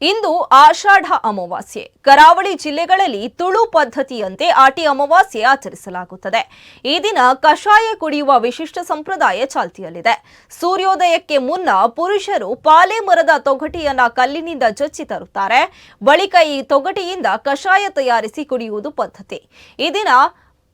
ಇಂದು ಆಷಾಢ ಅಮಾವಾಸ್ಯೆ. ಕರಾವಳಿ ಜಿಲ್ಲೆಗಳಲ್ಲಿ ತುಳು ಪದ್ಧತಿಯಂತೆ ಆಟಿ ಅಮಾವಾಸ್ಯೆ ಆಚರಿಸಲಾಗುತ್ತದೆ. ಈ ದಿನ ಕಷಾಯ ಕುಡಿಯುವ ವಿಶಿಷ್ಟ ಸಂಪ್ರದಾಯ ಚಾಲ್ತಿಯಲ್ಲಿದೆ. ಸೂರ್ಯೋದಯಕ್ಕೆ ಮುನ್ನ ಪುರುಷರು ಪಾಲೆ ಮರದ ತೊಗಟಿಯನ್ನ ಕಲ್ಲಿನಿಂದ ಜಚ್ಚಿ ತರುತ್ತಾರೆ. ಬಳಿಕ ಈ ತೊಗಟಿಯಿಂದ ಕಷಾಯ ತಯಾರಿಸಿ ಕುಡಿಯುವುದು ಪದ್ಧತಿ. ಈ ದಿನ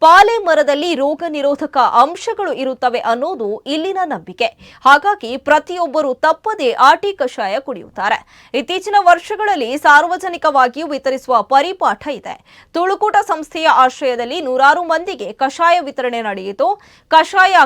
ಪಾಲೆ ಮರದಲ್ಲಿ ರೋಗ ನಿರೋಧಕ ಅಂಶಗಳು ಇರುತ್ತವೆ ಅನ್ನೋದು ಇಲ್ಲಿನ ನಂಬಿಕೆ. ಹಾಗಾಗಿ ಪ್ರತಿಯೊಬ್ಬರು ತಪ್ಪದೇ ಆಟಿ ಕಷಾಯ ಕುಡಿಯುತ್ತಾರೆ. ಇತ್ತೀಚಿನ ವರ್ಷಗಳಲ್ಲಿ ಸಾರ್ವಜನಿಕವಾಗಿ ವಿತರಿಸುವ ಪರಿಪಾಠ ಇದೆ. ತುಳುಕೂಟ ಸಂಸ್ಥೆಯ ಆಶ್ರಯದಲ್ಲಿ ನೂರಾರು ಮಂದಿಗೆ ಕಷಾಯ ವಿತರಣೆ ನಡೆಯಿತು. ಕಷಾಯ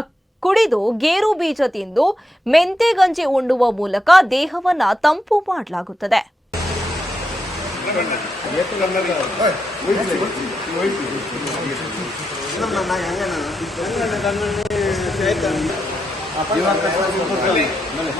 ಕುಡಿದು ಗೇರು ಬೀಜ ತಿಂದು ಮೆಂತೆ ಗಂಜಿ ಉಂಡುವ ಮೂಲಕ ದೇಹವನ್ನ ತಂಪು ಮಾಡಲಾಗುತ್ತದೆ.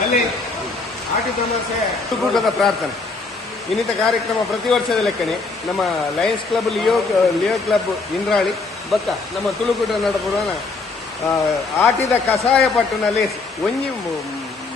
ಅಲ್ಲಿ ಆಟಿ ಸಮಸ್ಯೆ ಕೂಟದ ಪ್ರಾರ್ಥನೆ. ಇನ್ನಿತ ಕಾರ್ಯಕ್ರಮ ಪ್ರತಿ ವರ್ಷದ ಲೆಕ್ಕನೆ. ನಮ್ಮ Lions Club Leo Leo club Indrali ಬಕ್ಕ ನಮ್ಮ ತುಳುಕುಟ ನಡಪುರನ ಆಟಿದ ಕಸಾಯ ಪಟ್ಟಣ ಲೇಸ್, ಒಂಜಿ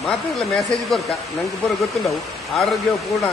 ಮಾತ್ರ ಮೆಸೇಜ್ ದೊರಕ ನಂಗೆ ಬರೋ ಗೊತ್ತುಂಡವು ಆರೋಗ್ಯ ಪೂರ್ಣ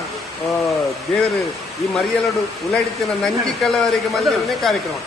ದೇವರು ಈ ಮರಿಯಲಡು ಉಲಾಡಿತಿನ ನಂಜಿ ಕಲವರಿಗೆ ಮಂದಿರನೇ ಕಾರ್ಯಕ್ರಮ.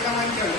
ಕ್ರಮ ಅಂತೇಳಿ